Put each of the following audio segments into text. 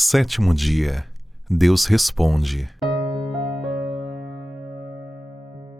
Sétimo dia. Deus responde: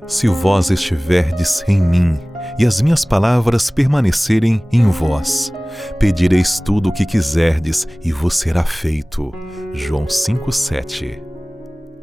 Se vós estiverdes em mim e as minhas palavras permanecerem em vós, pedireis tudo o que quiserdes e vos será feito. João 5:7.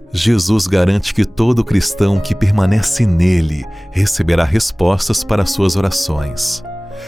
Jesus garante que todo cristão que permanece nele receberá respostas para suas orações.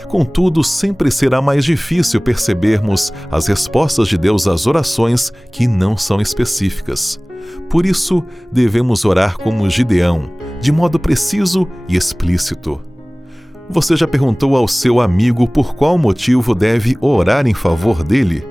Contudo, sempre será mais difícil percebermos as respostas de Deus às orações que não são específicas. Por isso, devemos orar como Gideão, de modo preciso e explícito. Você já perguntou ao seu amigo por qual motivo deve orar em favor dele?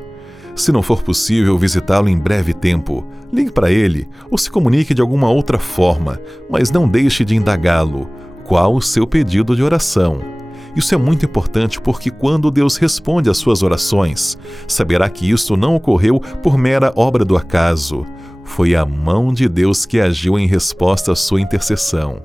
Se não for possível visitá-lo em breve tempo, ligue para ele ou se comunique de alguma outra forma, mas não deixe de indagá-lo. Qual o seu pedido de oração? Isso é muito importante porque quando Deus responde às suas orações, saberá que isso não ocorreu por mera obra do acaso. Foi a mão de Deus que agiu em resposta à sua intercessão.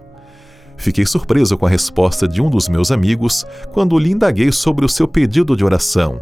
Fiquei surpreso com a resposta de um dos meus amigos quando lhe indaguei sobre o seu pedido de oração.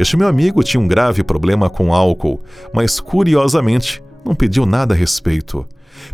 Este meu amigo tinha um grave problema com álcool, mas curiosamente não pediu nada a respeito.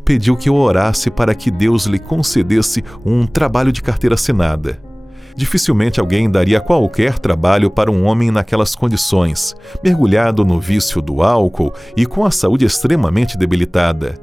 Pediu que eu orasse para que Deus lhe concedesse um trabalho de carteira assinada. Dificilmente alguém daria qualquer trabalho para um homem naquelas condições, mergulhado no vício do álcool e com a saúde extremamente debilitada.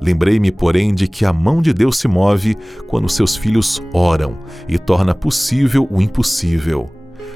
Lembrei-me, porém, de que a mão de Deus se move quando seus filhos oram e torna possível o impossível.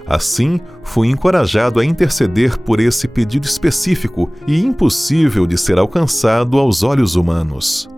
Assim, fui encorajado a interceder por esse pedido específico e impossível de ser alcançado aos olhos humanos.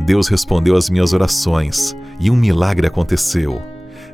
Deus respondeu às minhas orações e um milagre aconteceu.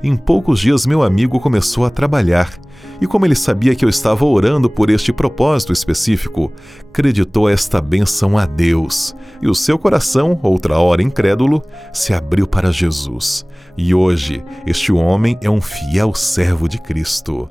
Em poucos dias, meu amigo começou a trabalhar, e como ele sabia que eu estava orando por este propósito específico, creditou esta bênção a Deus, e o seu coração, outra hora incrédulo, se abriu para Jesus. E hoje, este homem é um fiel servo de Cristo.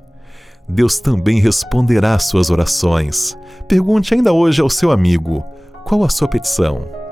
Deus também responderá às suas orações. Pergunte ainda hoje ao seu amigo: qual a sua petição?